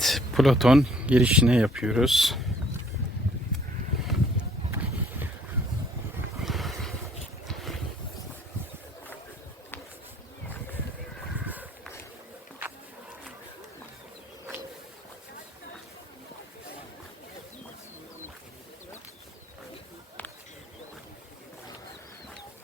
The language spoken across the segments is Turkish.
Evet, Platon girişine yapıyoruz.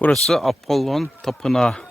Burası Apollon Tapınağı.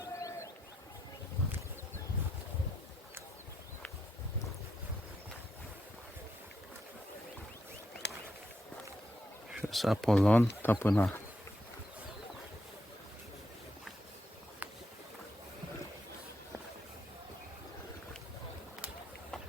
Apollon Tapınağı.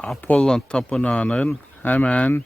Apollon Tapınağı'nın hemen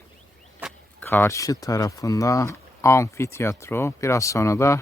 karşı tarafında amfiteyatro. Biraz sonra da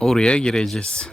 oraya gireceğiz.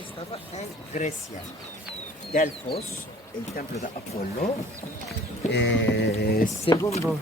Estaba en Grecia. Delfos, el templo de Apolo. Eh, segundo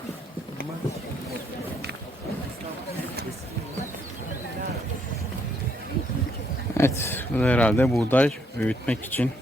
Evet, bu da herhalde buğday öğütmek için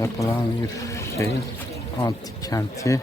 yapılan bir şey. Antik kenti.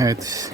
Evet.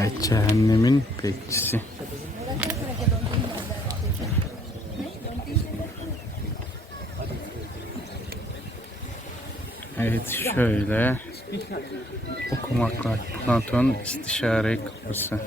Evet, cehennemin bekçisi. Evet, şöyle okumakla Platon istişare kapısı.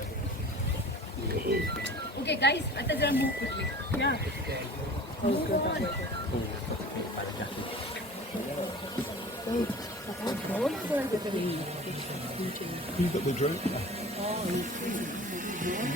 Okay guys, आता जरा move quickly. Yeah.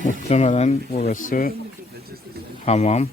Muhtemelen burası hamam.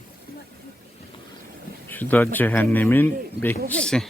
Şu da cehennemin bekçisi.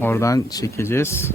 Oradan çekeceğiz.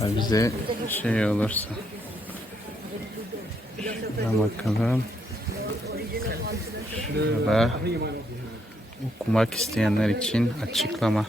Ya bize şey olursa. Şuna bakalım. Şurada okumak isteyenler için açıklama.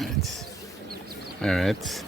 Evet. Evet.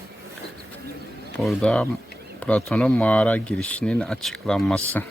Burada Platon'un mağara girişinin açıklanması.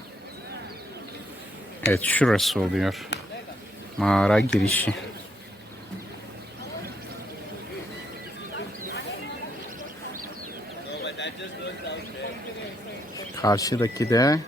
Evet şurası oluyor. Mağara girişi. Karşıdaki de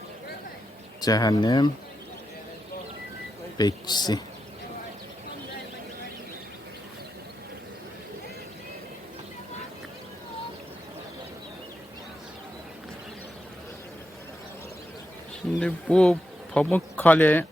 cehennem bekçisi. Şimdi bu Pamukkale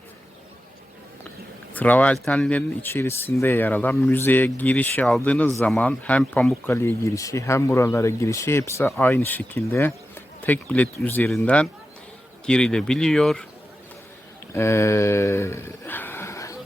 travertenlerin içerisinde yer alan müzeye girişi aldığınız zaman hem Pamukkale'ye girişi hem buralara girişi hepsi aynı şekilde tek bilet üzerinden girilebiliyor. Ee,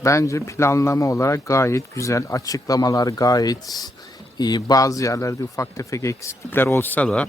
bence planlama olarak gayet güzel. Açıklamalar gayet iyi. Bazı yerlerde ufak tefek eksiklikler olsa da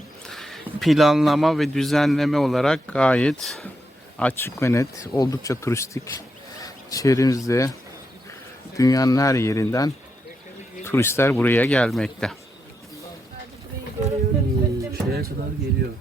planlama ve düzenleme olarak gayet açık ve net. Oldukça turistik. Çevremizde dünyanın her yerinden turistler buraya gelmekte. Şeye kadar geliyor.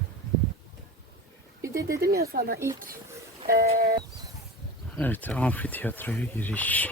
De dedim ya sana ilk eee Evet, amfiteyatroya giriş.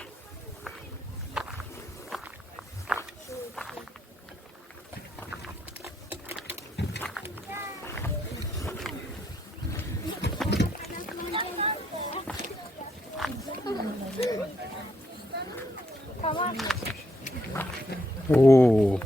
Oo.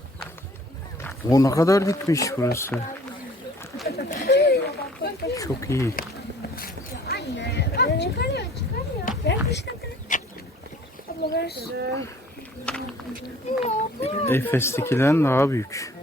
O ne kadar gitmiş burası. Çok iyi. çıkarıyor çıkarıyor. Ver kışkırtını. Abla ver. Efes'tekinden daha büyük.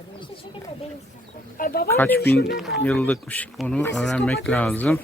Kaç bin yıllıkmış onu öğrenmek lazım.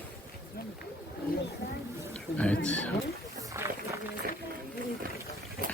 Evet.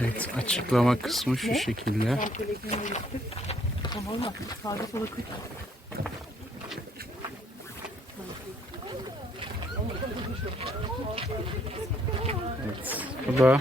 Evet açıklama kısmı şu şekilde. Evet. Bu da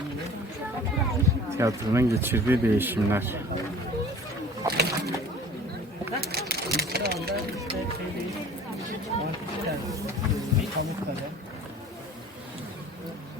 tiyatronun geçirdiği değişimler.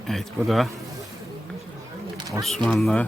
Evet bu da Osmanlı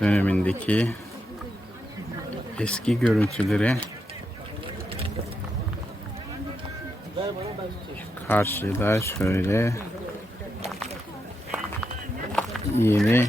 dönemindeki eski görüntüleri karşıda şöyle yeni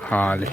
hali.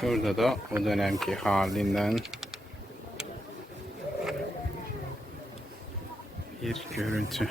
Şurada da o dönemki halinden bir görüntü.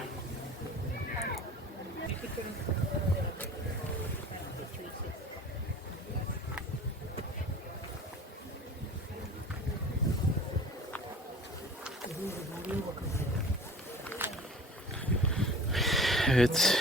Evet.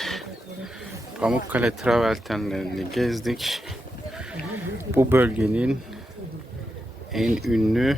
Pamukkale travertenlerini gezdik. Bu bölgenin en ünlü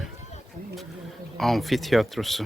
amfiteyatrosu.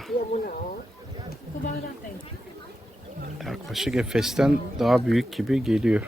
Yaklaşık Efes'ten daha büyük gibi geliyor.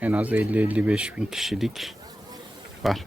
En az 50-55 bin kişilik var.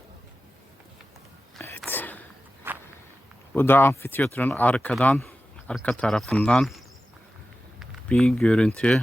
Evet. Bu da amfiteyatronun arkadan, arka tarafından bir görüntü.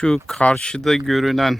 Şu karşıda görünen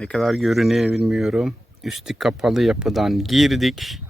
ne kadar görünüyor bilmiyorum. Üstü kapalı yapıdan girdik.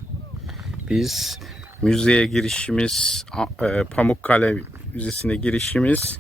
Biz müzeye girişimiz, e, Pamukkale Müzesi'ne girişimiz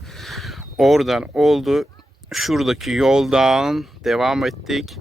oradan oldu. Şuradaki yoldan devam ettik.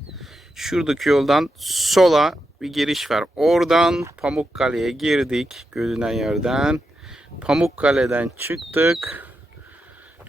Şuradaki yoldan sola bir giriş var. Oradan Pamukkale'ye girdik. Görünen yerden. Pamukkale'den çıktık.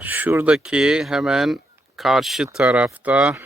Şuradaki hemen karşı tarafta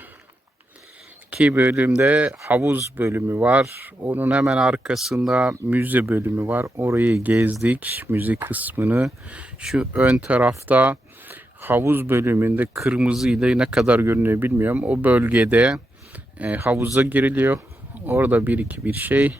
iki bölümde havuz bölümü var. Onun hemen arkasında müze bölümü var. Orayı gezdik. Müze kısmını. Şu ön tarafta havuz bölümünde kırmızı ile ne kadar görünüyor bilmiyorum. O bölgede e, havuza giriliyor. Orada bir iki bir şey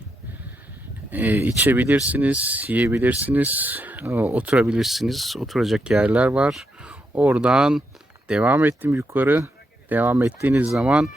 e, içebilirsiniz, yiyebilirsiniz, e, oturabilirsiniz. Oturacak yerler var. Oradan devam ettim yukarı. Devam ettiğiniz zaman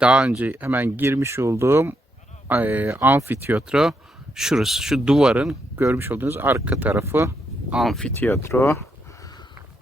daha önce hemen girmiş olduğum e, amfiteyatro şurası. Şu duvarın görmüş olduğunuz arka tarafı amfiteyatro.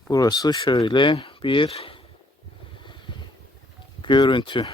Burası şöyle bir görüntü.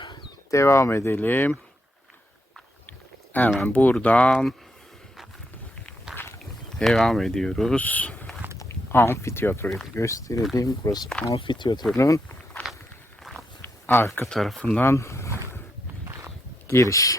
Devam edelim. Hemen buradan devam ediyoruz. Amfiteyatroyu da gösterelim. Burası amfiteyatronun arka tarafından giriş.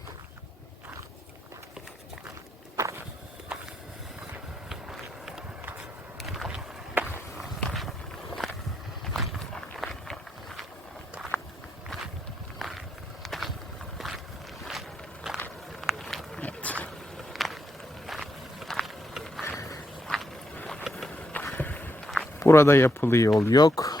Burada yapılı yol yok.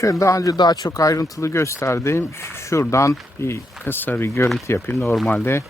Şöyle daha önce daha çok ayrıntılı gösterdiğim şuradan bir kısa bir görüntü yapayım. Normalde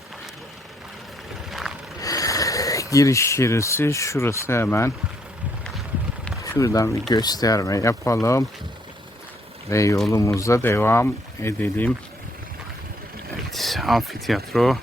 giriş yerisi şurası hemen. Şuradan bir gösterme yapalım. Ve yolumuza devam edelim. Evet, amfiteyatro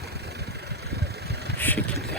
şu şekilde.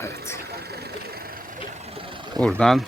Evet. Buradan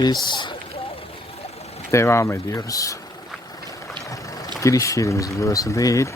biz devam ediyoruz. Giriş yerimiz burası değil.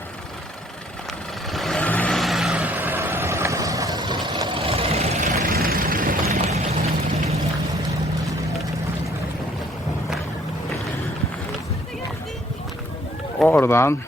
oradan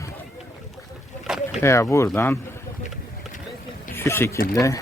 veya buradan şu şekilde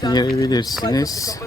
girebilirsiniz.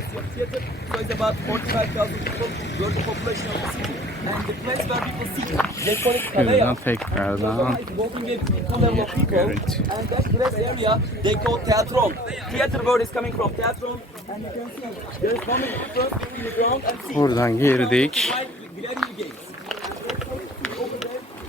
İt's about 45,000 people. The population of the city. And the place where people sit, they call it Kalea. tekrardan Walking with equal level of people. And that grass area, they call Teatron. Theater word is coming from Teatron. And you can see there is one difference between the ground and sea. Buradan girdik.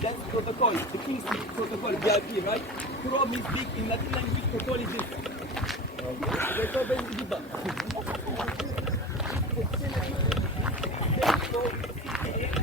That's protocol. The King's protocol, VIP, right? Pro means big in Latin language, protocol is this. Protocol is Buddha.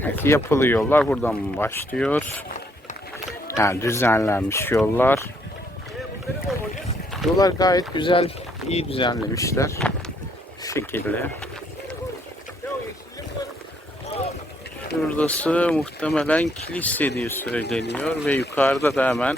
Evet, yapılı yollar buradan başlıyor. Yani düzenlenmiş yollar. Yollar gayet güzel, iyi düzenlemişler. Şekilde. Şuradası muhtemelen kilise diye söyleniyor ve yukarıda da hemen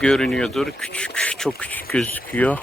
görünüyordur. Küçük, çok küçük gözüküyor.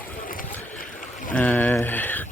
Ee,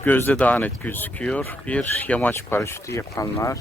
gözde daha net gözüküyor. Bir yamaç paraşütü yapanlar.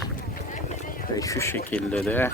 Ve şu şekilde de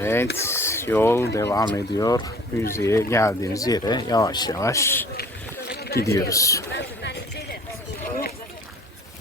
evet yol devam ediyor. Müzeye geldiğimiz yere yavaş yavaş gidiyoruz.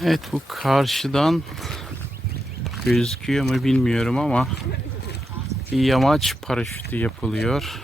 Evet bu karşıdan gözüküyor mu bilmiyorum ama bir yamaç paraşütü yapılıyor.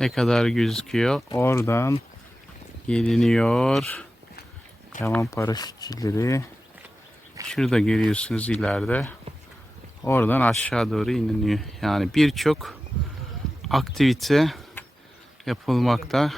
Ne kadar gözüküyor? Oradan geliniyor. Yaman paraşütçüleri. Şurada görüyorsunuz ileride. Oradan aşağı doğru iniliyor. Yani birçok aktivite yapılmakta.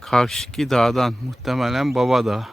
Karşıki dağdan muhtemelen Baba Dağı.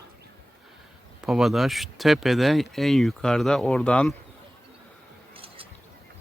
Baba Dağı şu tepede en yukarıda oradan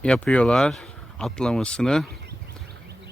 yapıyorlar atlamasını.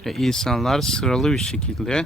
Ve insanlar sıralı bir şekilde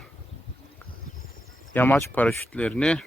yamaç paraşütlerini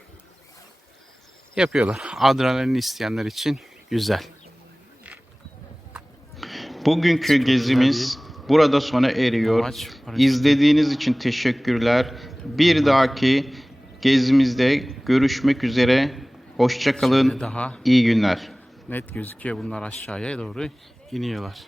yapıyorlar. Adrenalin isteyenler için güzel. Bugünkü gezimiz burada sona eriyor. İzlediğiniz için teşekkürler. Bir dahaki gezimizde görüşmek üzere. Hoşça kalın. Daha İyi günler. net gözüküyor bunlar aşağıya doğru iniyorlar.